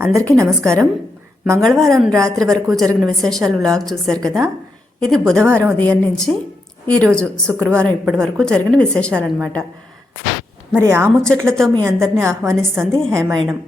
అందరికీ నమస్కారం. మంగళవారం రాత్రి వరకు జరిగిన విశేషాలు లాగ్ చూశారు కదా? ఇది బుధవారం ఉదయం నుంచి ఈరోజు శుక్రవారం ఇప్పటి వరకు జరిగిన విశేషాలన్నమాట. మరి ఆ ముచ్చట్లతో మీ అందరినీ ఆహ్వానిస్తుంది హేమాయణం.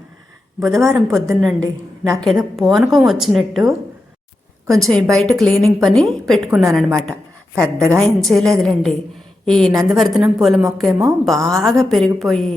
బుధవారం పొద్దున్నండి నాకేదో పూనకం వచ్చినట్టు కొంచెం ఈ బయట క్లీనింగ్ పని పెట్టుకున్నానమాట పెద్దగా ఏం చేయలేదులేండి. ఈ నందివర్ధనం పూల మొక్కేమో బాగా పెరిగిపోయి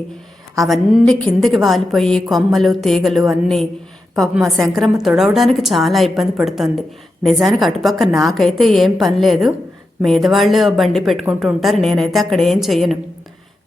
అవన్నీ కిందకి వాలిపోయి కొమ్మలు తీగలు అన్నీ పాప మా శంకరమ్మ తొడవడానికి చాలా ఇబ్బంది పడుతుంది. నిజానికి అటుపక్క నాకైతే ఏం పని లేదు. మీద వాళ్ళు బండి పెట్టుకుంటూ ఉంటారు. నేనైతే అక్కడ ఏం చెయ్యను.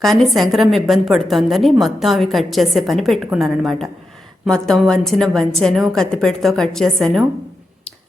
కానీ శంకరమ్మ ఇబ్బంది పడుతోందని మొత్తం అవి కట్ చేసే పని పెట్టుకున్నానమాట మొత్తం వంచిన వంచాను కత్తిపేటతో కట్ చేశాను.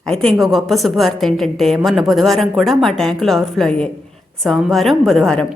అయితే ఇంకో గొప్ప శుభవార్త ఏంటంటే మొన్న బుధవారం కూడా మా ట్యాంకులు ఓవర్ఫ్లో అయ్యాయి. సోమవారం బుధవారం.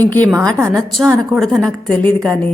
ఇంక ఈ మాట అనొచ్చో అనకూడదో నాకు తెలియదు కానీ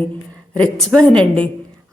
రెచ్చిపోయానండి.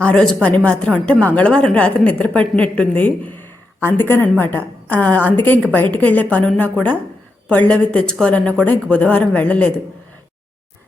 ఆ రోజు పని మాత్రం అంటే మంగళవారం రాత్రి నిద్ర పట్టినట్టుంది. అందుకనమాట అందుకే ఇంక బయటకు వెళ్ళే పని ఉన్నా కూడా పళ్ళు అవి తెచ్చుకోవాలన్నా కూడా ఇంక బుధవారం వెళ్ళలేదు.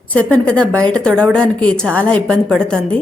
చెప్పాను కదా బయట తొడవడానికి చాలా ఇబ్బంది పడుతుంది.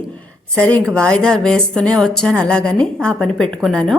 సరే ఇంక వాయిదా వేస్తూనే వచ్చాను అలాగని ఆ పని పెట్టుకున్నాను.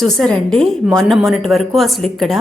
చూసారండి మొన్న మొన్నటి వరకు అసలు ఇక్కడ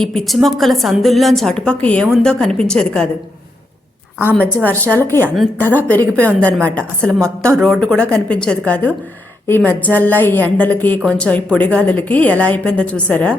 ఈ పిచ్చి మొక్కల సందుల్లోంచి అటుపక్క ఏముందో కనిపించేది కాదు. ఆ మధ్య వర్షాలకి అంతగా పెరిగిపోయి ఉందన్నమాట. అసలు మొత్తం రోడ్డు కూడా కనిపించేది కాదు. ఈ మధ్యల్లా ఈ ఎండలకి కొంచెం ఈ పొడిగాలులకి ఎలా అయిపోయిందో చూసారా?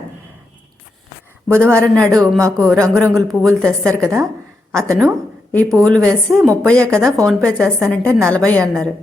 బుధవారం నాడు మాకు రంగురంగుల పువ్వులు తెస్తారు కదా. అతను ఈ పువ్వులు వేసి ముప్పయ్యే కదా ఫోన్పే చేస్తానంటే నలభై అన్నారు.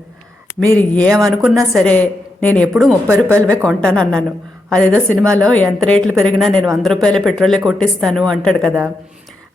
మీరు ఏమనుకున్నా సరే నేను ఎప్పుడూ ముప్పై రూపాయలవే కొంటాను అన్నాను. అదేదో సినిమాలో ఎంత రేట్లు పెరిగినా నేను వంద రూపాయల పెట్రోలే కొట్టిస్తాను అంటాడు కదా.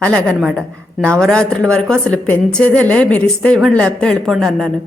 అలాగనమాట. నవరాత్రుల వరకు అసలు పెంచేదేలే మీరు ఇస్తే ఇవ్వండి లేకపోతే వెళ్ళిపోండి అన్నాను.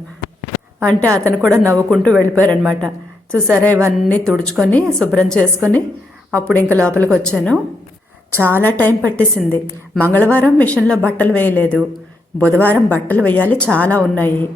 అంటే అతను కూడా నవ్వుకుంటూ వెళ్ళిపోయారనమాట. చూసారా ఇవన్నీ తుడుచుకొని శుభ్రం చేసుకొని అప్పుడు ఇంకా లోపలికి వచ్చాను. చాలా టైం పట్టేసింది. మంగళవారం మిషన్లో బట్టలు వేయలేదు. బుధవారం బట్టలు వేయాలి చాలా ఉన్నాయి.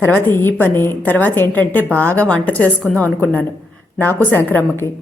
తర్వాత ఈ పని తర్వాత ఏంటంటే బాగా వంట చేసుకుందాం అనుకున్నాను నాకు శంకరమ్మకి.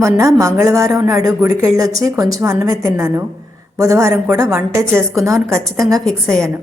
మొన్న మంగళవారం నాడు గుడికెళ్ళొచ్చి కొంచెం అన్నమే తిన్నాను. బుధవారం కూడా వంటే చేసుకుందాం అని ఖచ్చితంగా ఫిక్స్ అయ్యాను.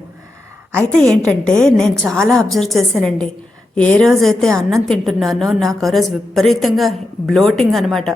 అయితే ఏంటంటే నేను చాలా అబ్జర్వ్ చేశానండి. ఏ రోజైతే అన్నం తింటున్నానో నాకు ఆ రోజు విపరీతంగా బ్లోటింగ్ అనమాట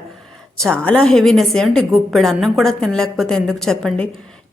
చాలా హెవీనెస్. ఏమిటి గుప్పెడు అన్నం కూడా తినలేకపోతే ఎందుకు చెప్పండి?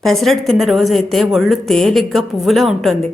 పెసరట్టు తిన్న రోజైతే ఒళ్ళు తేలిగ్గా పువ్వులా ఉంటుంది.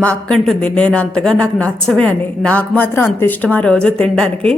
మా అక్క అంటుంది నేను అంతగా నాకు నచ్చవే అని. నాకు మాత్రం అంత ఇష్టం ఆ రోజు తినడానికి.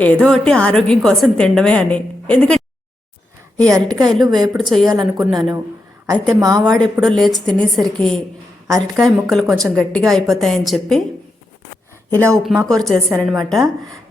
ఏదో ఒకటి ఆరోగ్యం కోసం తినడమే అని. ఎందుకంటే ఈ అరటికాయలు వేపుడు చేయాలనుకున్నాను అయితే మావాడు ఎప్పుడో లేచి తినేసరికి అరటికాయ ముక్కలు కొంచెం గట్టిగా అయిపోతాయని చెప్పి ఇలా ఉప్మా కూర చేశానన్నమాట.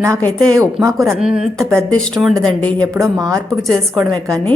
నాకైతే ఉప్మా కూర అంత పెద్ద ఇష్టం ఉండదండి. ఎప్పుడో మార్పుకు చేసుకోవడమే కానీ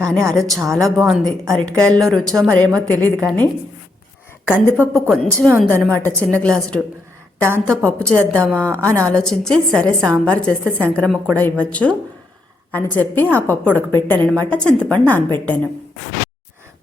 కానీ అరే చాలా బాగుంది. అరటికాయల్లో రుచో మరేమో తెలియదు కానీ కందిపప్పు కొంచెమే ఉందన్నమాట చిన్న గ్లాసుడు. దాంతో పప్పు చేద్దామా అని ఆలోచించి సరే సాంబార్ చేస్తే శంకరమ్మ కూడా ఇవ్వచ్చు. అని చెప్పి ఆ పప్పు ఉడకపెట్టానమాట చింతపండు నానబెట్టాను.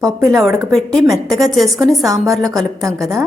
పప్పు ఇలా ఉడకపెట్టి మెత్తగా చేసుకొని సాంబార్లో కలుపుతాం కదా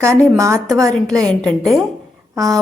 కానీ మా అత్తవారింట్లో ఏంటంటే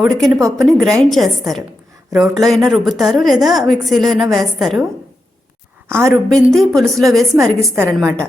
ఉడికిన పప్పుని గ్రైండ్ చేస్తారు. రోట్లో అయినా రుబ్బుతారు లేదా మిక్సీలో అయినా వేస్తారు. ఆ రుబ్బింది పులుసులో వేసి మరిగిస్తారనమాట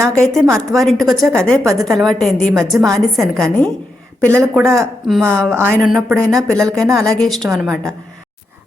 నాకైతే మా అత్తవారింటికి వచ్చాక అదే పద్ధతి అలవాటైంది ఈ మధ్య మానేశాను కానీ పిల్లలకు కూడా మా ఆయన ఉన్నప్పుడైనా పిల్లలకైనా అలాగే ఇష్టం అనమాట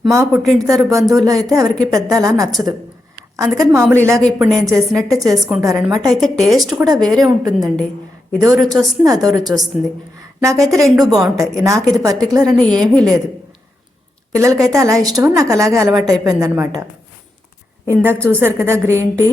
మా పుట్టింటి తరు బంధువులు అయితే ఎవరికి పెద్ద అలా నచ్చదు. అందుకని మామూలు ఇలాగ ఇప్పుడు నేను చేసినట్టే చేసుకుంటారనమాట అయితే టేస్ట్ కూడా వేరే ఉంటుందండి. ఇదో రుచి వస్తుంది అదో రుచి వస్తుంది. నాకైతే రెండూ బాగుంటాయి. నాకు ఇది పర్టికులర్ అని ఏమీ లేదు. పిల్లలకైతే అలా ఇష్టమని నాకు అలాగే అలవాటు అయిపోయిందనమాట ఇందాక చూశారు కదా గ్రీన్ టీ.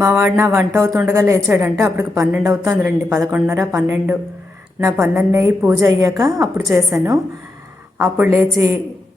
మా వాడు నా వంట అవుతుండగా లేచాడంటే. అప్పటికి పన్నెండు అవుతుంది రండి పదకొండున్నర పన్నెండు. నా పన్నెండు పూజ అయ్యాక అప్పుడు చేశాను. అప్పుడు లేచి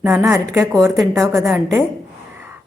నాన్న అరటికాయ కూర తింటావు కదా అంటే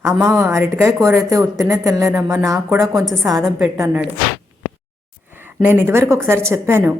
అమ్మ అరటికాయ కూర అయితే ఉత్తినే తినలేనమ్మా నాకు కూడా కొంచెం సాదం పెట్టు అన్నాడు. నేను ఇదివరకు ఒకసారి చెప్పాను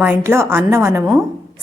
మా ఇంట్లో అన్నం అనము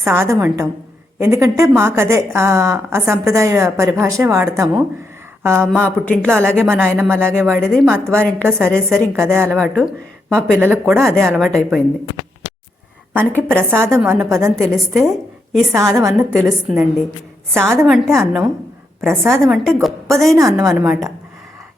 సాదం అంటాం. ఎందుకంటే మాకు అదే ఆ సంప్రదాయ పరిభాష వాడతాము. మా పుట్టింట్లో అలాగే మా నాయనమ్మ అలాగే వాడేది మా అత్తవారింట్లో సరే సరే ఇంక అదే అలవాటు మా పిల్లలకు కూడా అదే అలవాటు అయిపోయింది మనకి ప్రసాదం అన్న పదం తెలిస్తే ఈ సాదం అన్నది తెలుస్తుందండి. సాదం అంటే అన్నం ప్రసాదం అంటే గొప్పదైన అన్నం అనమాట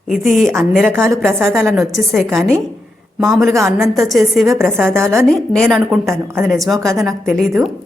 ఇది అన్ని రకాల ప్రసాదాలను వచ్చేసాయి కానీ మామూలుగా అన్నంతో చేసేవే ప్రసాదాలు అని నేను అనుకుంటాను. అది నిజమో కాదో నాకు తెలీదు.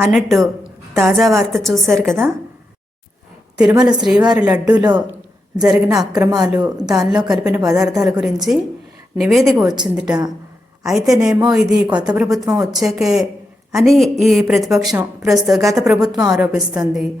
అన్నట్టు తాజా వార్త చూశారు కదా? తిరుమల శ్రీవారి లడ్డూలో జరిగిన అక్రమాలు దానిలో కలిపిన పదార్థాల గురించి నివేదిక వచ్చిందిట. అయితేనేమో ఇది కొత్త ప్రభుత్వం వచ్చాకే అని ఈ ప్రతిపక్షం ప్రస్తుత గత ప్రభుత్వం ఆరోపిస్తుంది.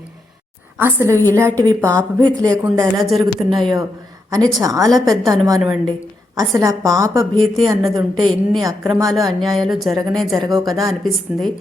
అసలు ఇలాంటివి పాపభీతి లేకుండా ఎలా జరుగుతున్నాయో అని చాలా పెద్ద అనుమానం అండి. అసలు ఆ పాప భీతి అన్నది ఉంటే ఇన్ని అక్రమాలు అన్యాయాలు జరగనే జరగవు కదా అనిపిస్తుంది.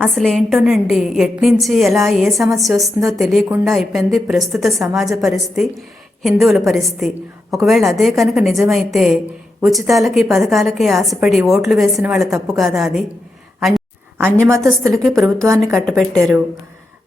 అసలు ఏంటోనండి ఎట్నుంచి ఎలా ఏ సమస్య వస్తుందో తెలియకుండా అయిపోయింది ప్రస్తుత సమాజ పరిస్థితి హిందువుల పరిస్థితి. ఒకవేళ అదే కనుక నిజమైతే ఉచితాలకి పథకాలకి ఆశపడి ఓట్లు వేసిన వాళ్ళ తప్పు కాదా అది? అన్- అన్యమతస్థులకి ప్రభుత్వాన్ని కట్టబెట్టారు.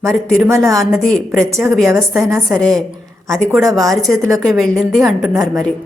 మరి తిరుమల అన్నది ప్రత్యేక వ్యవస్థ అయినా సరే అది కూడా వారి చేతిలోకే వెళ్ళింది అంటున్నారు మరి.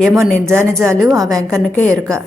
ఏమో నిజానిజాలు ఆ వెంకన్నకే ఎరుక.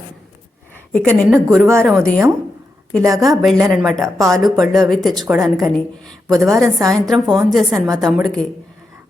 ఇక నిన్న గురువారం ఉదయం ఇలాగా వెళ్ళానమాట పాలు పళ్ళు అవి తెచ్చుకోవడానికని బుధవారం సాయంత్రం ఫోన్ చేశాను మా తమ్ముడికి.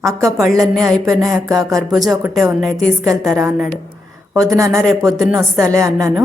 అక్క పళ్ళన్నీ అయిపోయినాయి అక్క కర్బూజా ఒకటే ఉన్నాయి తీసుకెళ్తారా అన్నాడు. వద్దు నాన్న రేపు పొద్దున్న వస్తాలే అన్నాను.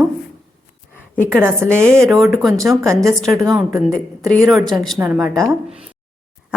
ఇక్కడ అసలే రోడ్డు కొంచెం కంజెస్టెడ్గా ఉంటుంది. త్రీ రోడ్ జంక్షన్ అనమాట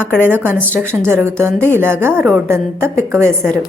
అక్కడ ఏదో కన్స్ట్రక్షన్ జరుగుతోంది. ఇలాగా రోడ్డు అంతా పిక్క వేశారు.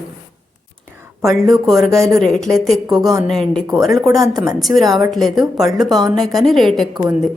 పళ్ళు కూరగాయలు రేట్లు అయితే ఎక్కువగా ఉన్నాయండి. కూరలు కూడా అంత మంచివి రావట్లేదు. పళ్ళు బాగున్నాయి కానీ రేట్ ఎక్కువ ఉంది.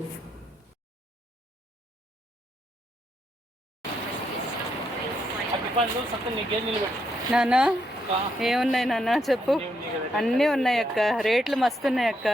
నాన్న? ఏమున్నాయి నాన్న? చెప్పు. అన్నీ ఉన్నాయి అక్క. రేట్లు మస్తున్నాయి అక్క.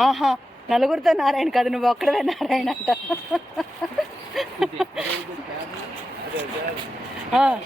ఆహా నలుగురితో నారాయణ కాదు నువ్వు ఒక్కడవే నారాయణ అంట. ఆ.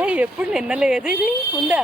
ఏ ఎప్పుడు నిన్న లేదు ఇది? ఉందా?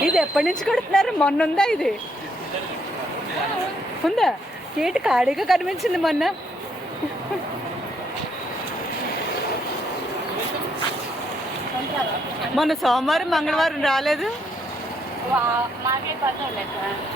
ఇది ఎప్పటి నుంచి కొడుతున్నారు? మొన్న ఉందా ఇది? ఉందా? ఏంటి ఖాళీగా కనిపించింది మొన్న? మొన్న సోమవారం మంగళవారం రాలేదు?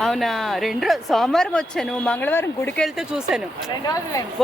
అవునా? రెండు రోజు సోమవారం వచ్చాను మంగళవారం గుడికి వెళ్తే చూశాను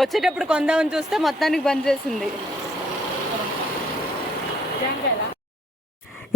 వచ్చేటప్పుడు కొందామని చూస్తే మొత్తానికి బంద్ చేసింది.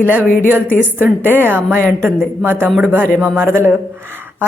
ఇలా వీడియోలు తీస్తుంటే ఆ అమ్మాయి అంటుంది మా తమ్ముడు భార్య మా మరదలు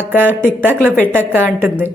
అక్క టిక్ టాక్లో పెట్టక్క అంటుంది.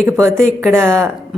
ఇకపోతే ఇక్కడ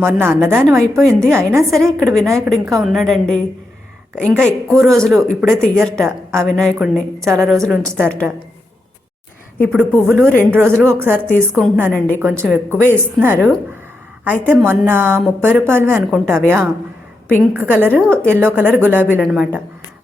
మొన్న అన్నదానం అయిపోయింది అయినా సరే ఇక్కడ వినాయకుడు ఇంకా ఉన్నాడండి. ఇంకా ఎక్కువ రోజులు ఇప్పుడే తీయరట ఆ వినాయకుడిని చాలా రోజులు ఉంచుతారట. ఇప్పుడు పువ్వులు రెండు రోజులు ఒకసారి తీసుకుంటున్నానండి. కొంచెం ఎక్కువే ఇస్తున్నారు. అయితే మొన్న ముప్పై రూపాయలవే అనుకుంటా అవి ఆ, పింక్ కలరు ఎల్లో కలర్ గులాబీలు అనమాట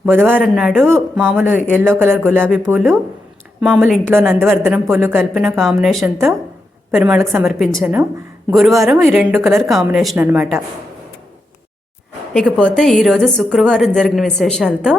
బుధవారం నాడు మామూలు ఎల్లో కలర్ గులాబీ పూలు మామూలు ఇంట్లో నందివర్ధనం పూలు కలిపిన కాంబినేషన్తో పెరుమాళ్ళకు సమర్పించాను. గురువారం ఈ రెండు కలర్ కాంబినేషన్ అనమాట ఇకపోతే ఈరోజు శుక్రవారం జరిగిన విశేషాలతో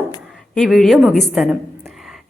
ఈ వీడియో ముగిస్తాను.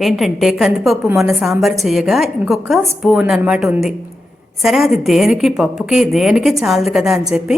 ఏంటంటే కందిపప్పు మొన్న సాంబార్ చేయగా ఇంకొక స్పూన్ అనమాట ఉంది. సరే అది దేనికి పప్పుకి దేనికి చాలదు కదా అని చెప్పి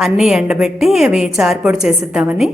అన్నీ ఎండబెట్టి అవి చారుపొడి చేసిద్దామని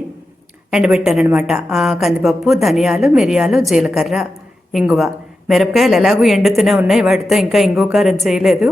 ఎండబెట్టానమాట ఆ కందిపప్పు ధనియాలు మిరియాలు జీలకర్ర ఇంగువ. మిరపకాయలు ఎలాగూ ఎండుతూనే ఉన్నాయి వాటితో ఇంకా ఇంగువ కారం చేయలేదు.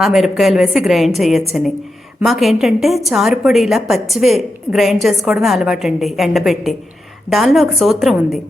ఆ మిరపకాయలు వేసి గ్రైండ్ చేయొచ్చని. మాకేంటంటే చారుపొడి ఇలా పచ్చివే గ్రైండ్ చేసుకోవడమే అలవాటండి ఎండబెట్టి. దానిలో ఒక సూత్రం ఉంది.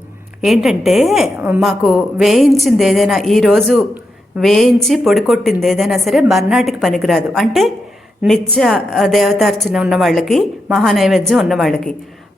ఏంటంటే మాకు వేయించింది ఏదైనా ఈరోజు వేయించి పొడి కొట్టింది ఏదైనా సరే మర్నాటికి పనికిరాదు. అంటే నిత్య దేవతార్చన ఉన్న వాళ్ళకి మహానైవేద్యం ఉన్న వాళ్ళకి.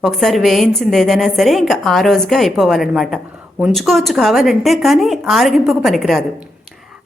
ఒకసారి వేయించింది ఏదైనా సరే ఇంకా ఆ రోజుగా అయిపోవాలన్నమాట. ఉంచుకోవచ్చు కావాలంటే కానీ ఆరగింపుకు పనికిరాదు.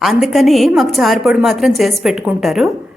అందుకని మాకు చారు పొడి మాత్రం చేసి పెట్టుకుంటారు.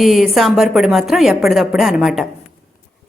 ఈ సాంబార్ పొడి మాత్రం ఎప్పటిదప్పుడే అనమాట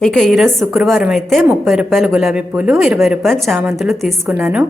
ఇక ఈరోజు శుక్రవారం అయితే ముప్పై రూపాయలు గులాబీ పూలు ఇరవై రూపాయలు చామంతులు తీసుకున్నాను.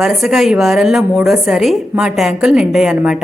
వరుసగా ఈ వారంలో మూడోసారి మా ట్యాంకులు నిండాయి అనమాట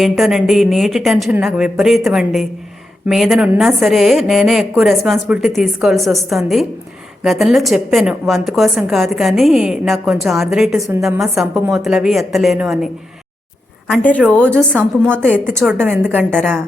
ఏంటోనండి నీటి టెన్షన్ నాకు విపరీతం అండి మీదన ఉన్నా సరే నేనే ఎక్కువ రెస్పాన్సిబిలిటీ తీసుకోవాల్సి వస్తుంది. గతంలో చెప్పాను వంతు కోసం కాదు కానీ నాకు కొంచెం ఆర్థరైటిస్ ఉందమ్మా సంపు మూతలు అవి ఎత్తలేను అని. అంటే రోజు సంపు మూత ఎత్తి చూడడం ఎందుకంటారా?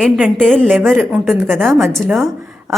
ఏంటంటే లెవర్ ఉంటుంది కదా మధ్యలో.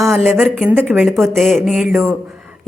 ఆ లెవర్ కిందకి వెళ్ళిపోతే నీళ్ళు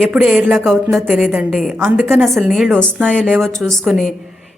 ఎప్పుడు ఎయిర్లాక్ అవుతుందో తెలియదండి. అందుకని అసలు నీళ్ళు వస్తున్నాయో లేవో చూసుకుని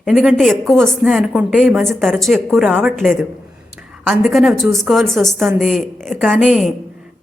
ఎందుకంటే ఎక్కువ వస్తున్నాయి అనుకుంటే ఈ మధ్య తరచూ ఎక్కువ రావట్లేదు. అందుకని అవి చూసుకోవాల్సి వస్తుంది. కానీ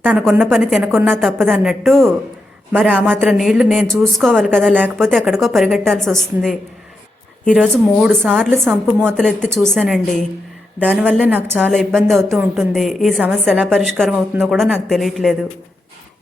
తనకున్న పని తినకున్నా తప్పదన్నట్టు మరి ఆ మాత్రం నీళ్ళు నేను చూసుకోవాలి కదా లేకపోతే ఎక్కడికో పరిగెట్టాల్సి వస్తుంది. ఈరోజు మూడు సార్లు సంపు మూతలు ఎత్తి చూశానండి. దానివల్ల నాకు చాలా ఇబ్బంది అవుతూ ఉంటుంది. ఈ సమస్య ఎలా పరిష్కారం అవుతుందో కూడా నాకు తెలియట్లేదు.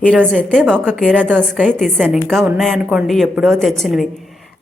ఈరోజు అయితే ఒక కీరా దోసకాయ తీసాను ఇంకా ఉన్నాయనుకోండి ఎప్పుడో తెచ్చినవి.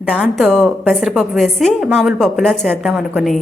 దాంతో పెసరపప్పు వేసి మామూలు పప్పులా చేద్దాం అనుకుని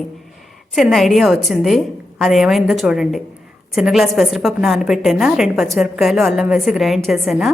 చిన్న ఐడియా వచ్చింది. అది ఏమైందో చూడండి. చిన్న గ్లాస్ పెసరపప్పు నానబెట్టానా రెండు పచ్చిమిరపకాయలు అల్లం వేసి గ్రైండ్ చేసానా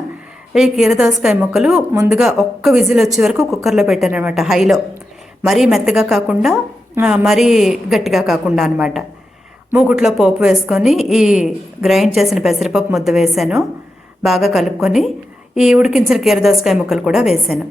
ఈ కీర దోసకాయ ముక్కలు ముందుగా ఒక్క విజిల్ వచ్చే వరకు కుక్కర్లో పెట్టాను అనమాట హైలో. మరీ మెత్తగా కాకుండా మరీ గట్టిగా కాకుండా అనమాట మూకుట్లో పోపు వేసుకొని ఈ గ్రైండ్ చేసిన పెసరపప్పు ముద్ద వేసాను బాగా కలుపుకొని ఈ ఉడికించిన కీర దోసకాయ ముక్కలు కూడా వేసాను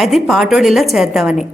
అది పాటోడిలా చేద్దామని.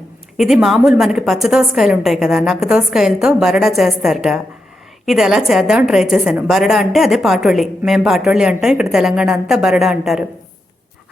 ఇది మామూలు మనకి పచ్చ దోసకాయలు ఉంటాయి కదా నక్క దోసకాయలతో బరడా చేస్తారట. ఇది ఎలా చేద్దామని ట్రై చేశాను. బరడా అంటే అదే పాటోళి. మేము పాటోళి అంటాం ఇక్కడ తెలంగాణ అంతా బరడా అంటారు.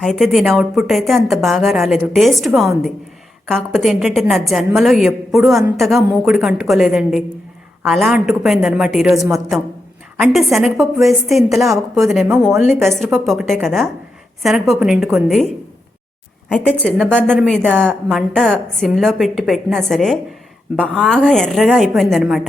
అయితే దీని అవుట్పుట్ అయితే అంత బాగా రాలేదు. టేస్ట్ బాగుంది. కాకపోతే ఏంటంటే నా జన్మలో ఎప్పుడూ అంతగా మూకుడికి అంటుకోలేదండి అలా అంటుకుపోయింది అనమాట ఈరోజు మొత్తం. అంటే శనగపప్పు వేస్తే ఇంతలా అవ్వకపోదునేమో ఓన్లీ పెసరపప్పు ఒకటే కదా? శనగపప్పు నిండుకుంది. అయితే చిన్న బందర్ మీద మంట సిమ్లో పెట్టి పెట్టినా సరే బాగా ఎర్రగా అయిపోయిందనమాట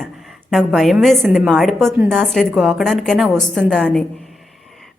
నాకు భయం వేసింది మాడిపోతుందా అసలు ఇది గోకడానికైనా వస్తుందా అని.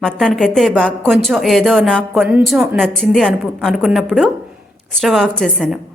మొత్తానికైతే బాగా కొంచెం ఏదో నాకు కొంచెం నచ్చింది అనుకు అనుకున్నప్పుడు స్టవ్ ఆఫ్ చేశాను.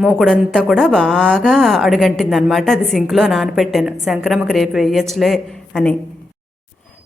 మూకుడంతా కూడా బాగా అడుగంటింది అనమాట అది సింక్లో నానపెట్టాను. శంకరమ్మకి రేపు వేయచ్చులే అని.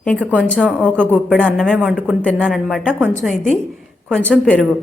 ఇంకా కొంచెం ఒక గుప్పెడు అన్నమే వండుకుని తిన్నానమాట కొంచెం ఇది కొంచెం పెరుగు.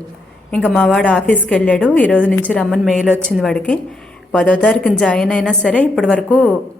ఇంకా మా వాడు ఆఫీస్కి వెళ్ళాడు ఈరోజు నుంచి రమ్మని మెయిల్ వచ్చింది వాడికి. పదో తారీఖున జాయిన్ అయినా సరే ఇప్పటి వరకు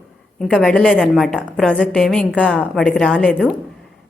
ఇంకా వెళ్ళలేదన్నమాట. ప్రాజెక్ట్ ఏమీ ఇంకా వాడికి రాలేదు.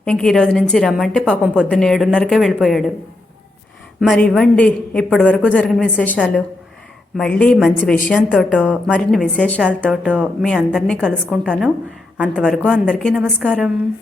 ఇంక ఈరోజు నుంచి రమ్మంటే పాపం పొద్దున్న ఏడున్నరకే వెళ్ళిపోయాడు. మరి ఇవ్వండి ఇప్పటి వరకు జరిగిన విశేషాలు. మళ్ళీ మంచి విషయంతోటో మరిన్ని విశేషాలతోటో మీ అందరినీ కలుసుకుంటాను. అంతవరకు అందరికీ నమస్కారం.